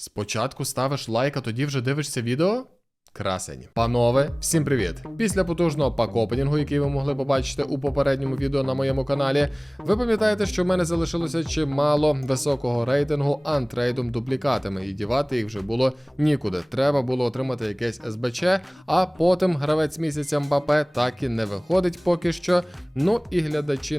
Спочатку ставиш лайк, а тоді вже дивишся відео? Красень. Панове, всім привіт! Після потужного пак-опенінгу, який ви могли побачити у попередньому відео на моєму каналі, ви пам'ятаєте, що в мене залишилося чимало високого рейтингу антрейдом дублікатами, і дівати їх вже було нікуди. Треба було отримати якесь СБЧ, а потім гравець місяця Мбапе так і не виходить поки що. Ну і глядачі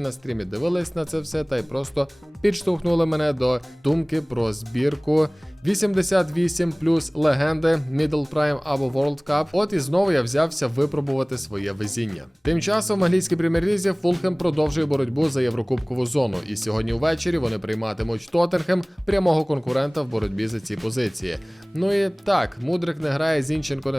на стрімі дивились на це все та й просто підштовхнули мене до думки про збірку 88 плюс легенди, Middle Prime або World Cup. От і знову я взявся випробувати своє везіння. Тим часом в англійській прем'єр-лізі Фулхем продовжує боротьбу за єврокубкову зону. І сьогодні ввечері вони прийматимуть Тоттенхем, прямого конкурента в боротьбі за ці позиції. Ну і так, Мудрик не грає, Зінченко не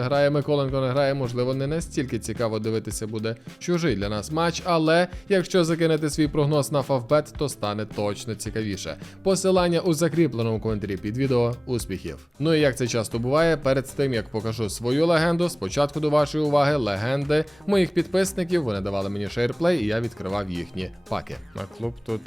грає, Миколенко не грає. Можливо, не настільки цікаво дивитися буде чужий для нас матч, але якщо закинете свій прогноз на Фавбет, то стане точно цікавіше. Посилання у закріпленому коментарі під відео. Успіхів! Ну і як це часто буває, перед тим як покажу свою легенду, спочатку до вашої уваги легенди моїх підписників. Вони давали мені шейрплей, і я відкривав їхні паки. А клуб тут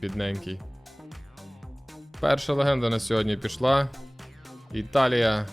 бідненький. Перша легенда на сьогодні пішла. Італія.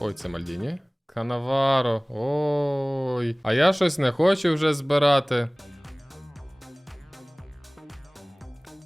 Ой, це Мальдіні. Канаваро. Ой. А я щось не хочу вже збирати.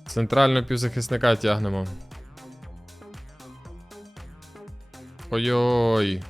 Центрального півзахисника тягнемо. Ой-ой.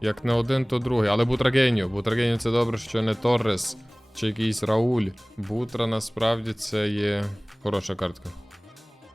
Як не один, то другий. Але Бутрагеню. Бутрагеню це добре, що не Торрес чи якийсь Рауль. Бутра насправді це є хороша картка.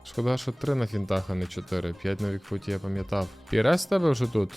Шкода, що 3 на фінтах, а не 4. 5 на вікфуті я пам'ятав. Пірес тебе вже тут.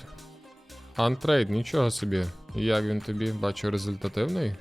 Антрейд, нічого собі. Як він тобі? Бачу результативний.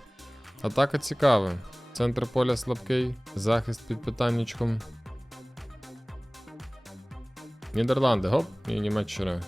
Атака цікава. Центр поля слабкий, захист під питаннячком. Нідерланди, гоп, і Німеччина.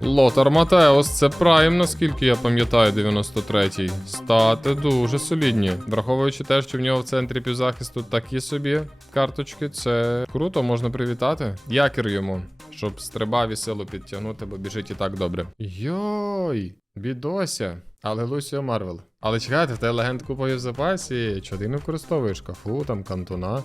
Лотар Матеос, це прайм, наскільки я пам'ятаю, 93-й. Стати дуже солідні. Враховуючи те, що в нього в центрі півзахисту такі собі карточки, це круто, можна привітати. Якір йому, щоб стрибав і силу підтягнути, бо біжить і так добре. Йой, бідося. Але Лусіо Марвел. Але чекайте, в легенд купою в запасі. Чого ти не використовуєш кафу, там кантуна.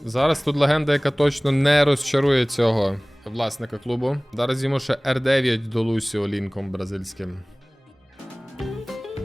Зараз тут легенда, яка точно не розчарує цього власника клубу. Зараз йому ще R9 до Лусіо лінком бразильським.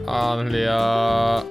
Англія.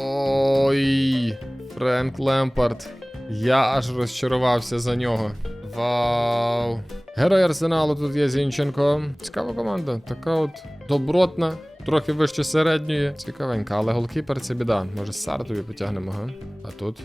Ой. Френк Лемпард. Я аж розчарувався за нього. Вау. Герой арсеналу тут є Зінченко. Цікава команда. Така от добротна, трохи вище середньої. Цікавенька, але голкіпер це біда. Може, Сар тобі потягнемо, га? А тут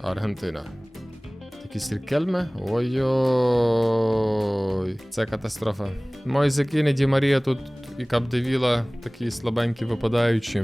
Аргентина. Якісь рікельме? Ой-ой. Це катастрофа. Мой закине Ді Марія тут і Капдевіла такі слабенькі випадаючі.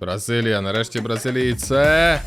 Бразилія, нарешті Бразилії. Це.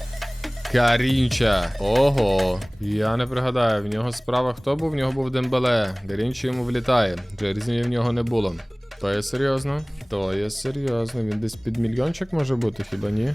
Карінча. Ого. Я не пригадаю, в нього справа хто був? В нього був Дембеле. Гарінча йому влітає. Джерзі в нього не було. То є серйозно? То є серйозно. Він десь під мільйончик може бути, хіба ні?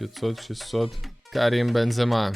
500-600. Карім Бензема.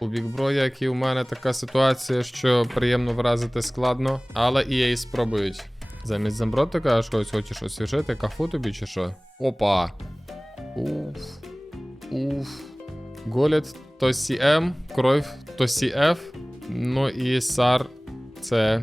У Бікбро, як і у мене така ситуація, що приємно вразити складно, але EA спробують. Замість Замбротика аж щось хочеш освіжити, кафу тобі чи що? Опа. Уф. Уф. Голіт то CM, кров то CF. Ну і Сар це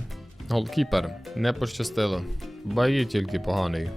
голкіпер. Не пощастило. Баї тільки поганий.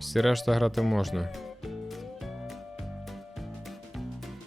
Всі решта грати можна.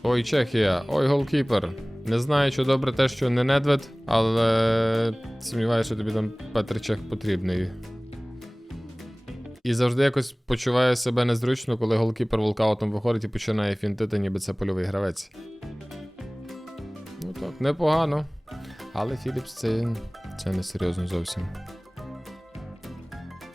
Ой, Чехія, ой, голкіпер. Не знаю, чи добре те, що не Недвед, але сумніваюся, що тобі там Петр Чех потрібний. І завжди якось почуваю себе незручно, коли голкіпер волкаутом виходить і починає фінтити, ніби це польовий гравець. Ну так, непогано. Але Філіпс це, це не серйозно зовсім.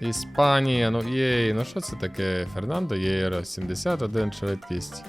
Іспанія, ну єй, ну що це таке? Фернандо Єра, 71 швидкість.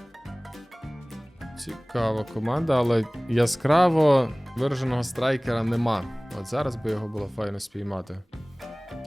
Цікава команда, але яскраво вираженого страйкера нема. От зараз би його було файно спіймати.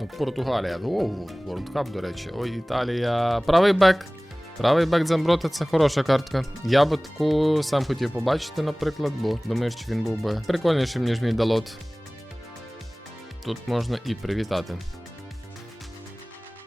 Ну, Португалія. О, Cup, до речі. Ой, Італія. Правий бек. Правий бек Замброта це хороша картка. Я би таку сам хотів побачити, наприклад, бо думаю, що він був би прикольнішим, ніж мій Далот. Тут можна і привітати.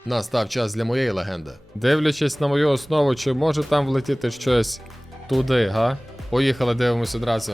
Настав час для моєї легенди. Дивлячись на мою основу, чи може там влетіти щось туди, га? Поїхали, дивимось одразу.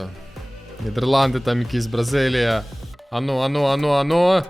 Нідерланди, там якісь Бразилія. Ану, ану, ану, ану.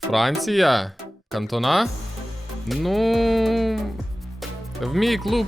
Франція. Кантона. Ну. В мій клуб.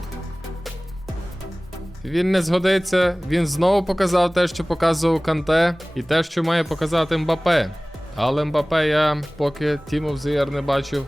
Він не згодиться. Він знову показав те, що показував Канте, і те, що має показати Мбапе. Але Мбапе я поки Team of the Year не бачив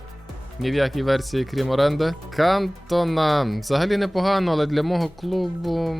ні в якій версії, крім оренди. Кантона. Взагалі непогано, але для мого клубу.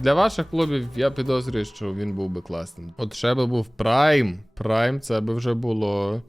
Для ваших клубів я підозрюю, що він був би класним. От ще би був Прайм. Прайм це би вже було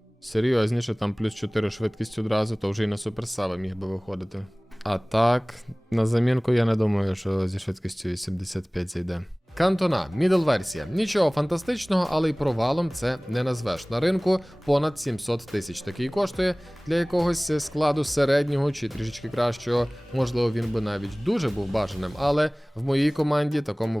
серйозніше, там плюс 4 швидкість одразу, то вже і на суперсава міг би виходити. А так, на замінку я не думаю, що зі швидкістю 85 зайде. Кантона, мідл версія. Нічого фантастичного, але й провалом це не назвеш. На ринку понад 700 тисяч такий коштує. Для якогось складу середнього чи трішечки кращого, можливо, він би навіть дуже був бажаним. Але в моїй команді такому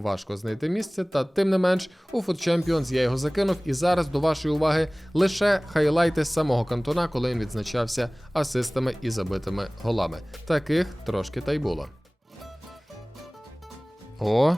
важко знайти місце. Та тим не менш, у Food Champions я його закинув. І зараз до вашої уваги лише хайлайти самого кантона, коли він відзначався асистами і забитими голами. Таких трошки та й було. О,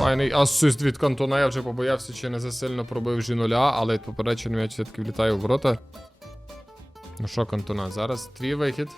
Файний асист від Кантона, я вже побоявся, чи не засильно пробив жінуля, але від попереджений м'яч все-таки влітає у ворота. Ну що, Кантона, зараз твій вихід.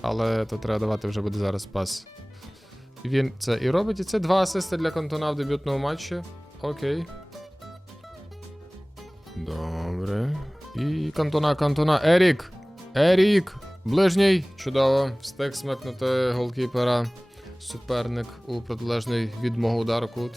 Але то треба давати вже буде зараз пас. Він це і робить, і це два асисти для Кантона в дебютному матчі. Окей. Добре. І Кантона, Кантона. Ерік! Ерік! Ближній! Чудово. Встиг смикнути голкіпера суперник у протилежний від мого удару кут.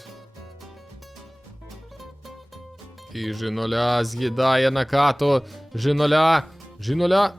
І Жиноля з'їдає накату. Жиноля. Жиноля.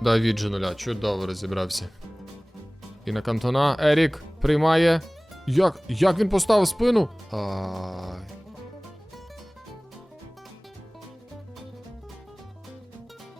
Давід Жиноля. Чудово розібрався. І на кантона. Ерік приймає. Як? Як він поставив спину? Ай.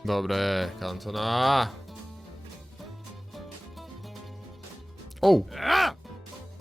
Добре, кантона. Оу.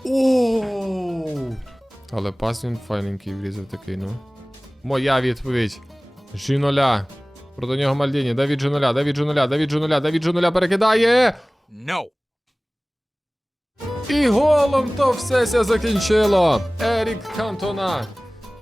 Оу. Але пас він файненький врізав такий, ну. Моя відповідь. Жіноля. Проти нього Мальдіні. Давід Жіноля, Давід Жіноля, Давід Жіноля, Давід Жіноля перекидає. No. І голом то все ся закінчило. Ерік Кантона.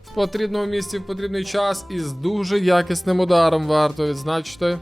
В потрібному місці в потрібний час і з дуже якісним ударом варто відзначити.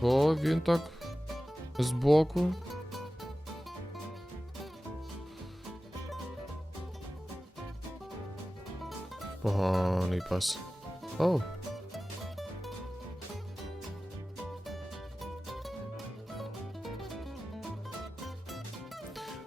Бо він так збоку. Поганий пас. Оу.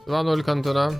Два нуль Кантона.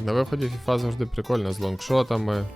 На виході FIFA завжди прикольно з лонгшотами.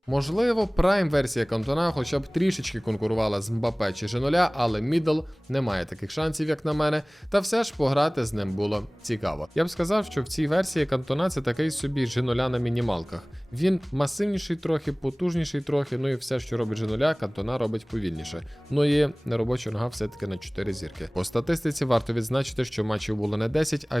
Можливо, прайм версія Кантона хоча б трішечки конкурувала з Мбапе чи Женоля, але Мідл не має таких шансів, як на мене, та все ж пограти з ним було цікаво. Я б сказав, що в цій версії Кантона це такий собі Женоля на мінімалках. Він масивніший трохи, потужніший трохи, ну і все, що робить Женоля, Кантона робить повільніше. Ну і неробоча нога все-таки на 4 зірки. По статистиці варто відзначити, що матчів було не 10, а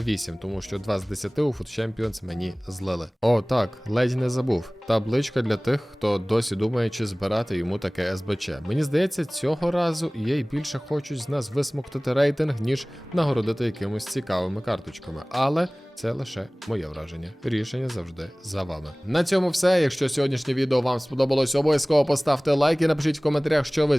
8, тому що 2 з 10 у Foot Champions мені злили. О, так, ледь не забув. Табличка для тих, хто досі думає, чи збирати йому таке СБЧ. Мені здається, цього разу EA й більше хочуть з нас висмоктати рейтинг, ніж нагородити якимось цікавими карточками. Але це лише моє враження. Рішення завжди за вами. На цьому все. Якщо сьогоднішнє відео вам сподобалось, обов'язково поставте лайк і напишіть в коментарях, що ви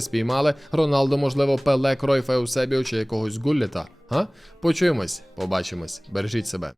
спіймали. Роналду, можливо, Пеле, Кройфа, Еусебіо чи якогось Гулліта. А? Почуємось, побачимось, бережіть себе.